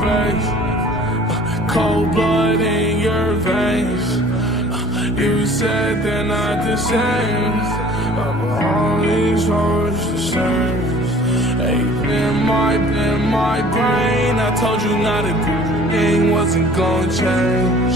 face. Cold blood in your veins. You said they're not the same. But all these words the same. Hey, in my, in my brain, I told you not a good thing wasn't gonna change.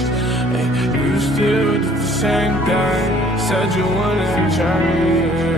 You still did the same thing. Said you wouldn't change.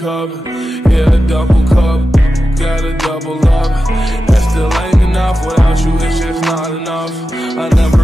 Cup. Yeah, a double cup. Got a double up. That still ain't enough. Without you, it's just not enough. I never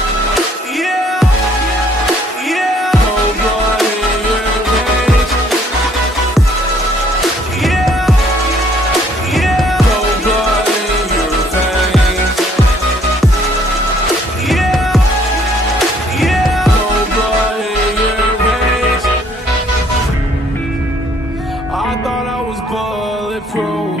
bulletproof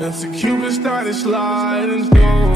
until Cupid started sliding through.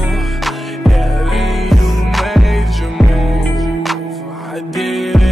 Yeah, then you made your move. I didn't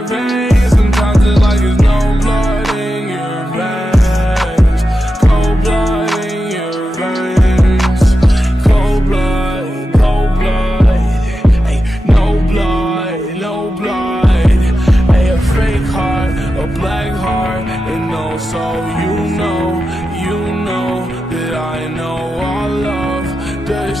also you know, you know that I know all love. This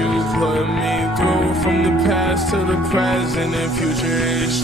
you put me through from the past to the present and future is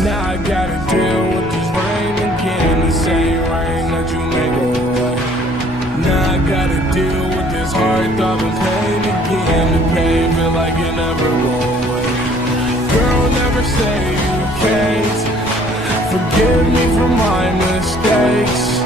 Now I gotta deal with this rain again, the same rain that you make away. Now I gotta deal with this heart throbbing pain again. The pain feel like it never go away. Girl, never say. Forgive me for my mistakes.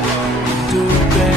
Do things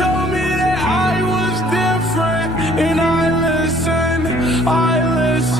Told me that I was different. And I I.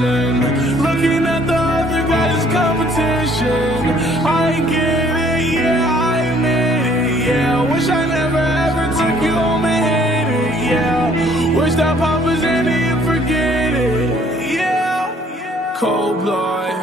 Looking at the other guys' competition. I get it, yeah, I it, yeah. Wish I never ever took you home and it, yeah. Wish that Papa's in it and forget it, yeah. Cold blood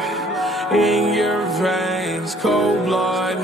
in your veins, cold blood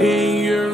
in your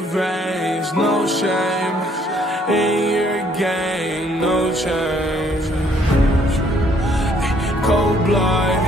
no change. Cold blood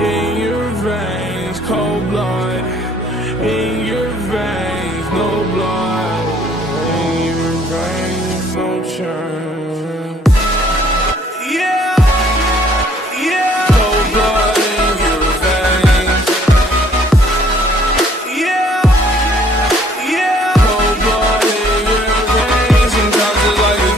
in your veins, cold blood in your veins, no blood in your veins, no change.